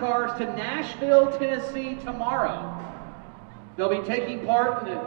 cars to Nashville, Tennessee tomorrow. They'll be taking part in the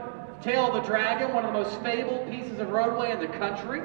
Tail of the Dragon, one of the most fabled pieces of roadway in the country.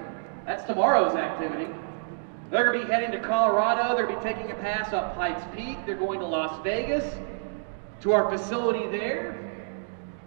That's tomorrow's activity. They're going to be heading to Colorado. They're going to be taking a pass up Pikes Peak. They're going to Las Vegas, to our facility there.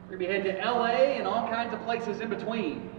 We're going to be heading to LA and all kinds of places in between.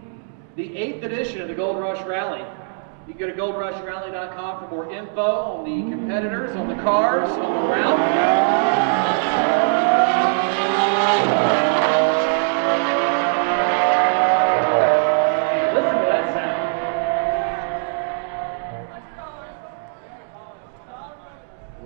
The eighth edition of the Gold Rush Rally. You can go to goldrushrally.com for more info on the competitors, on the cars, on the route.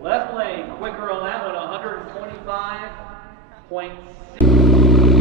Left lane, quicker on that one, 125.6.